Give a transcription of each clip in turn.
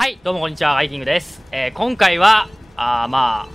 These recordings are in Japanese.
はい、どうもこんにちは、アイキングです。えー今回は、あまあ、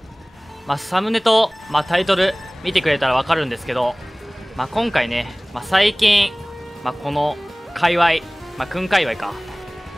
まあ、サムネと、まあ、タイトル見てくれたらわかるんですけど、まあ、今回ね、まあ、最近、まあ、この界隈、まあ、くん界隈か、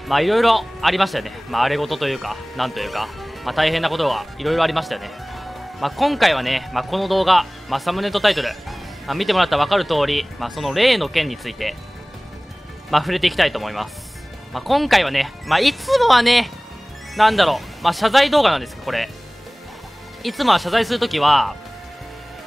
まあ、いろいろありましたよね。まあ、あれ事というか、なんというか、まあ、大変なことがいろいろありましたよね。まあ、今回はね、まあ、この動画、まあ、サムネとタイトル、まあ、見てもらったらわかる通り、まあ、その例の件について、まあ、触れていきたいと思います。まあ、今回はね、まあ、いつもはね、なんだろう、まあ、謝罪動画なんですよ、これ。いつもは謝罪するときは、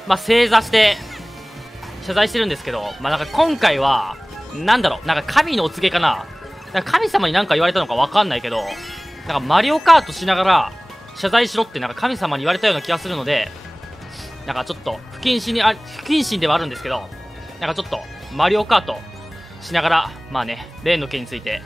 まあ、正座して、謝罪してるんですけど、まあ、なんか今回は、なんだろう、なんか神のお告げかな。なんか神様に何か言われたのかわかんないけど、なんかマリオカートしながら、謝罪しろってなんか神様に言われたような気がするので、なんかちょっと不謹慎にあ、不謹慎ではあるんですけど、なんかちょっとマリオカートしながら、まあね、例の件について、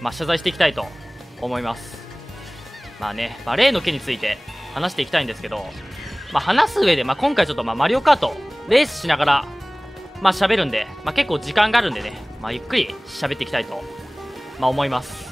まあ、謝罪していきたいと思います。まあね、まあ、例の件について話していきたいんですけど、まあ、話す上で、まあ、今回ちょっとまあマリオカートレースしながら、まあ、喋るんで、まあ、結構時間があるんでね、まあ、ゆっくり喋っていきたいと、まあ、思います。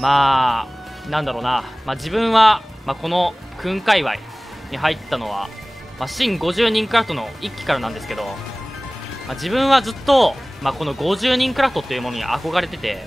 まあ、なんだろうな、まあ、自分は、まあ、このくん界隈に入ったのは、まあ、新50人クラフトの1期からなんですけど、まあ、自分はずっと、まあ、この50人クラフトっていうものに憧れてて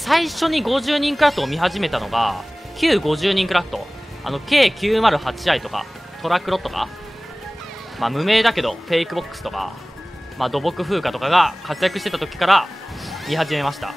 最初に50人クラフトを見始めたのが旧50人クラフト。あの K908i とかトラクロとか、まあ、無名だけどフェイクボックスとか、まあ、土木風化とかが活躍してた時から見始めました、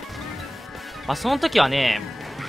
まあ、その時はね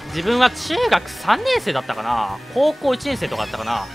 自分は中学3年生だったかな。高校1年生とかだったかな。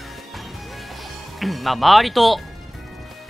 まあ周りと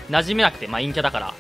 馴染めなくて、まあ、陰キャだから。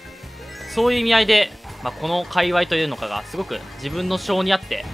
そういう意味合いで、まあ、この界隈というのかがすごく自分の性に合って、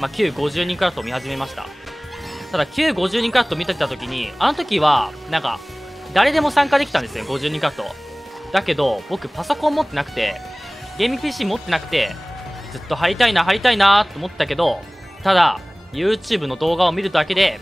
まあ、旧50人クラフトを見始めました。ただ旧50人クラフト見てた時にあの時はなんか誰でも参加できたんですよ50人クラフト。だけど僕パソコン持ってなくてゲーム PC 持ってなくてずっと入りたいな入りたいなと思ったけどただ YouTube の動画を見るだけで、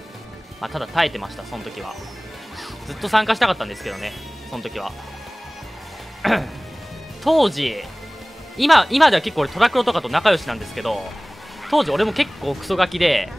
まあ、ただ耐えてましたその時は。ずっと参加したかったんですけどねその時は。当時今今では結構俺トラクロとかと仲良しなんですけど当時俺も結構クソガキで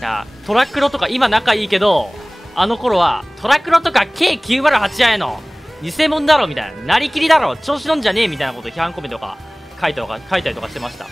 なトラクロとか今仲いいけどあの頃はトラクロとか K908 やの偽物だろみたいななりきりだろ調子乗んじゃねえみたいなこと批判コメントとか書いたとか書いたりとかしてました。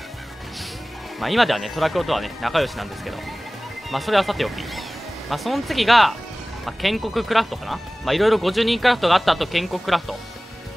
まあ今ではねトラクロとはね仲良しなんですけどまあそれはさておき。まあその次が、まあ、建国クラフトかな。まあいろいろ50人クラフトがあった後建国クラフト。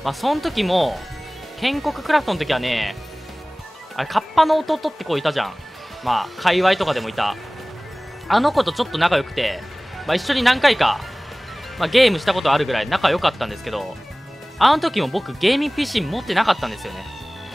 まあその時も建国クラフトの時はねあれカッパの弟って子いたじゃん。まあ界隈とかでもいた。あの子とちょっと仲良くて、まあ、一緒に何回か、まあ、ゲームしたことあるぐらい仲良かったんですけどあの時も僕ゲーミング PC 持ってなかったんですよね。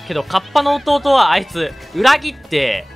けどカッパの弟はあいつ裏切って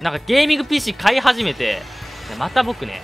なんかゲーミング PC 買い始めてまた僕ね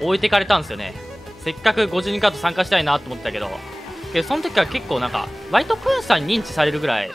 置いてかれたんですよね。せっかく50人カード参加したいなと思ったけどけどその時は結構なんか割とクンさんに認知されるぐらい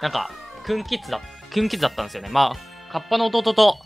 なんかクンキッズだクンキッズだったんですよね。まあカッパの弟と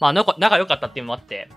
まあ仲良かったっていうのもあって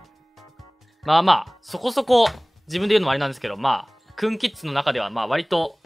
まあまあそこそこ自分で言うのもあれなんですけどまあクンキッズの中ではまあ割と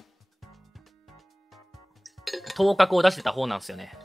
頭角を出してた方なんですよね。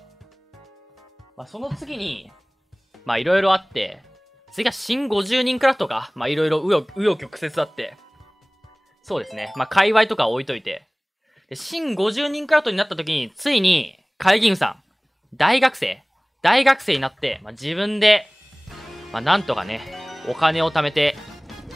まあその次にまあいろいろあって次が新50人クラフトか。まあいろいろ紆余曲折あって。そうですね。まあ、界隈とか置いといて。で、新50人クラフトになった時に、ついに、会議員さん、大学生、大学生になって、まあ、自分で、まあ、なんとかね、お金を貯めて、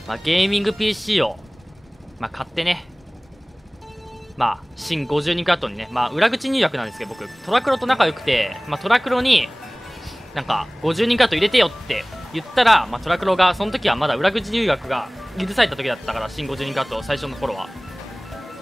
まあ、ゲーミング PC を、まあ、買ってね、まあ、新50人クラフトにね、まあ、裏口入学なんですけど、僕、トラクロと仲良くて、まあ、トラクロに、なんか、50人クラフト入れてよって言ったら、まあ、トラクロが、その時はまだ裏口入学が許された時だったから、新50人カット最初の頃は。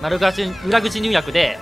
まあ、裏口裏口入学で、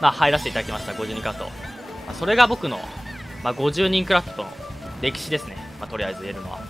まあ、入らせていただきました、50人カット。まあ、それが僕の、まあ、50人クラフトの歴史ですね。まあ、とりあえず言えるのは。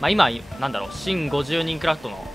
まあ、今、なんだろう、新50人クラフトの、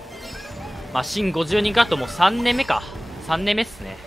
まあ、新50人クラフトもう3年目か。3年目っすね。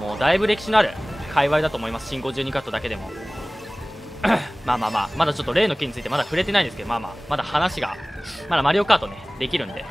もうだいぶ歴史のある界隈だと思います、新50人カットだけでも。まあまあまあ、まだちょっと例の件についてまだ触れてないんですけど、まあまあ、まだ話が、まだマリオカートね、できるんで、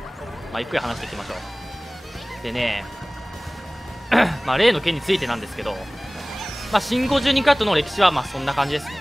まあ、ゆっくり話していきましょう。でね、まあ、例の件についてなんですけど、まあ、新52カットの歴史は、まあ、そんな感じですね。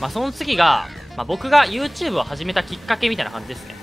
まあ、その次が、まあ、僕が YouTube を始めたきっかけみたいな感じですね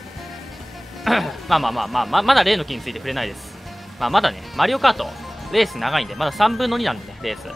まあまあまあまあままだ例の木について触れないですまあまだねマリオカートレース長いんでまだ3分の2なんでねレース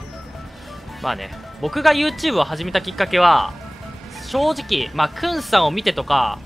まあね僕が YouTube を始めたきっかけは正直まあクンさんを見てとか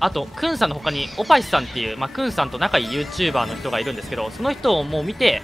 あとクンさんの他にオパイスさんっていう、まあ、クンさんと仲いい YouTuber の人がいるんですけどその人をもう見て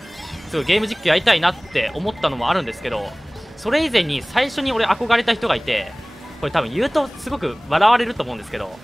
すごいゲーム実況やりたいなって思ったのもあるんですけどそれ以前に最初に俺憧れた人がいてこれ多分言うとすごく笑われると思うんですけど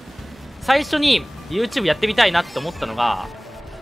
最初に YouTube やってみたいなって思ったのが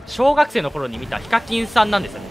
小学生の頃に見たヒカキンさんなんですよね。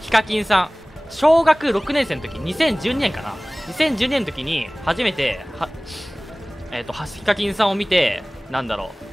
ヒカキンさん。小学6年生の時2012年かな。2012年の時に初めてはえっ、ー、とヒカキンさんを見てなんだろう。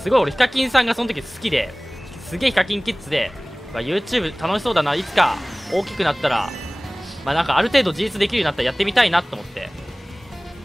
すごい俺ヒカキンさんがその時好きですげえヒカキンキッズで、まあ、YouTube 楽しそうだないつか大きくなったらまあなんかある程度自立できるようになったらやってみたいなと思って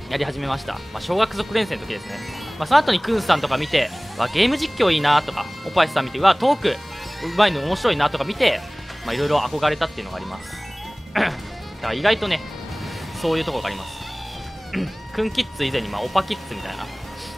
やり始めました、まあ、小学6年生の時ですね、まあ、その後にクンさんとか見てわゲーム実況いいなとかおぱいさん見てうわトークうまいの面白いなとか見てまあいろいろ憧れたっていうのがあります。だから意外とねそういうところがあります。クンキッズ以前にまあオパキッズみたいな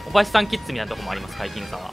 おばしさんキッズみたいなとこもありますカイキングさんは。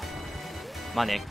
まあね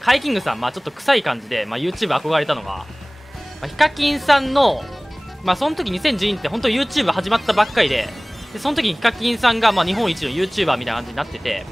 カイキングさんまあちょっと臭い感じで、まあ、YouTube 憧れたのが、まあ、ヒカキンさんのまあその時2012年って本当 YouTube 始まったばっかりででその時にヒカキンさんがまあ日本一の YouTuber みたいな感じになってて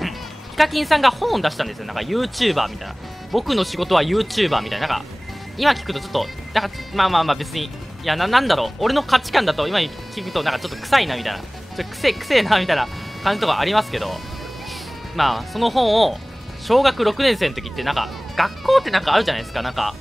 ヒカキンさんが本を出したんですよ。なんか YouTuber みたいな。僕の仕事は YouTuber みたいな。なんか今聞くとちょっとなんかまあまあまあ別にいやななんだろう俺の価値観だと今聞くとなんかちょっと臭いなみたいな。ちょっと臭い臭いなみたいな感じとかありますけど。まあその本を小学6年生の時ってなんか学校ってなんかあるじゃないですか。なんか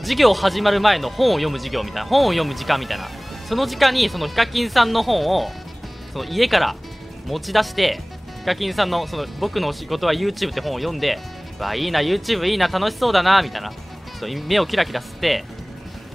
授業始まる前の本を読む授業みたいな。本を読む時間みたいな。その時間にそのヒカキンさんの本をその家から持ち出してヒカキンさんのその僕の仕事は YouTube って本を読んでわいいな YouTube いいな楽しそうだなみたいな。ちょっと目をキラキラ吸って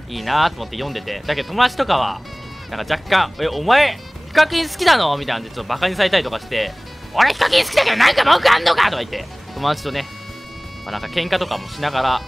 いいなと思って読んでてだけど友達とかはなんか若干えお前ヒカキン好きなの？みたいなんでちょっとバカにされたりとかして俺ヒカキン好きだけどなんか文句あんのか？とか言って友達とね、まあ、なんか喧嘩とかもしながら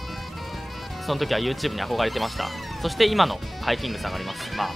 その時は YouTube に憧れてました。そして今のカイキングさんがあります。まあ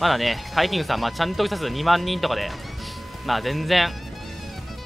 まだねカイキングさん、まあ、チャンネル登録者数2万人とかでまあ全然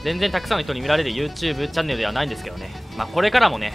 全然たくさんの人に見られる YouTube チャンネルではないんですけどね。まあこれからもね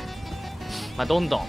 まあどんどん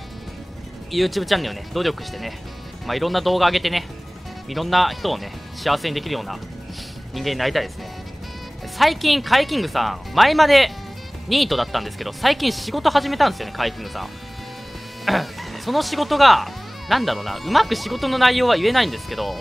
YouTube チャンネルをね努力してねまあいろんな動画上げてねいろんな人をね幸せにできるような人間になりたいですね。最近カイキングさん前までニートだったんですけど最近仕事始めたんですよねカイキングさん。その仕事がなんだろうなうまく仕事の内容は言えないんですけど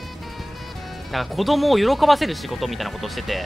なんか子供を喜ばせる仕事みたいなことをしてて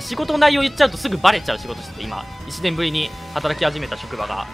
仕事の内容言っちゃうとすぐバレちゃう仕事してて今1年ぶりに働き始めた職場が。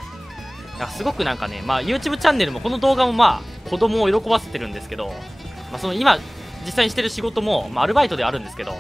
なんかすごくなんかね、まあ、YouTube チャンネルもこの動画もまあ子供を喜ばせてるんですけどまあ、その今実際にしてる仕事も、まあ、アルバイトであるんですけど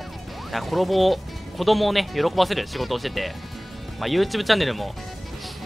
なんか子供子供をね喜ばせる仕事をしてて、まあ、YouTube チャンネルも、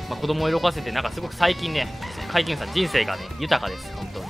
まあ、子供を喜ばせてなんかすごく最近ね解禁さん人生がね豊かです本当に。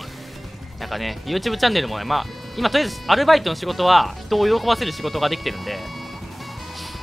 なんかね YouTube チャンネルもねまあ今とりあえずアルバイトの仕事は人を喜ばせる仕事ができてるんで、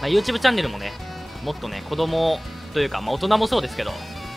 まあ、YouTube チャンネルもねもっとね子供というか、まあ、大人もそうですけど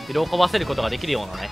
喜ばせることができるようなね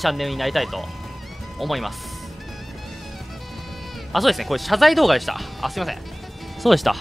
チャンネルになりたいと思いますあ、そうですね。これ謝罪動画でした。あ、すいません。そうでした。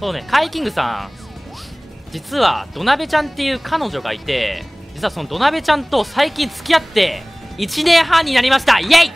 そうね、カイキングさん、実は、ドナベちゃんっていう彼女がいて、実はそのドナベちゃんと最近付き合って、1年半になりましたイェイ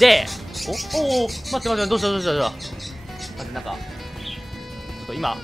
で、お、おお、待って待って、どうしたどうしたどうした？待って、なんか、ちょっと今、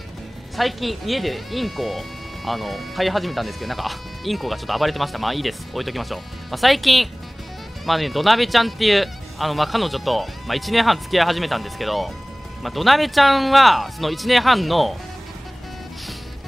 最近家でインコを、あの、飼い始めたんですけど、なんか、インコがちょっと暴れてました。まあいいです。置いときましょう。まあ、最近、まあね、ドナベちゃんっていうあの、まあ、彼女と、まあ、1年半付き合い始めたんですけど、まあ、土鍋ちゃんは、その1年半の、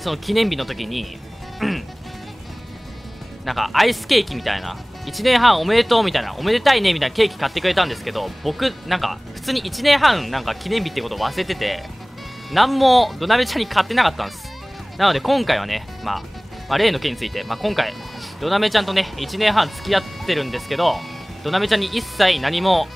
その記念日の時に、なんか、アイスケーキみたいな、1年半おめでとうみたいな、おめでたいねみたいなケーキ買ってくれたんですけど、僕、なんか、普通に1年半、なんか記念日ってことを忘れてて、何も土鍋ちゃんに買ってなかったんです。なので、今回はね、まあ、まあ、例の件について、まあ、今回、土鍋ちゃんとね、1年半付き合ってるんですけど、ドナメちゃんに一切何も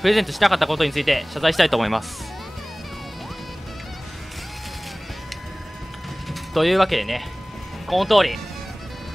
プレゼントしなかったことについて謝罪したいと思います。というわけでねこの通り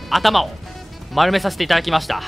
頭を丸めさせていただきました。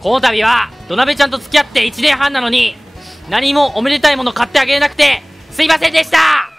この度は土鍋ちゃんと付き合って1年半なのに何もおめでたいもの買ってあげれなくて、すいませんでした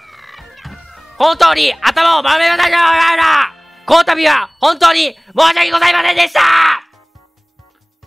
本当に、頭を丸めましたなこの度は、本当に申し訳ございませんでした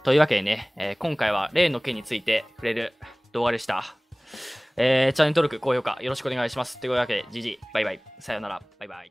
というわけでね、えー、今回は例の件について触れる動画でした。えー、チャンネル登録、高評価よろしくお願いします。というわけで、じじ、バイバイ、さよなら、バイバイ。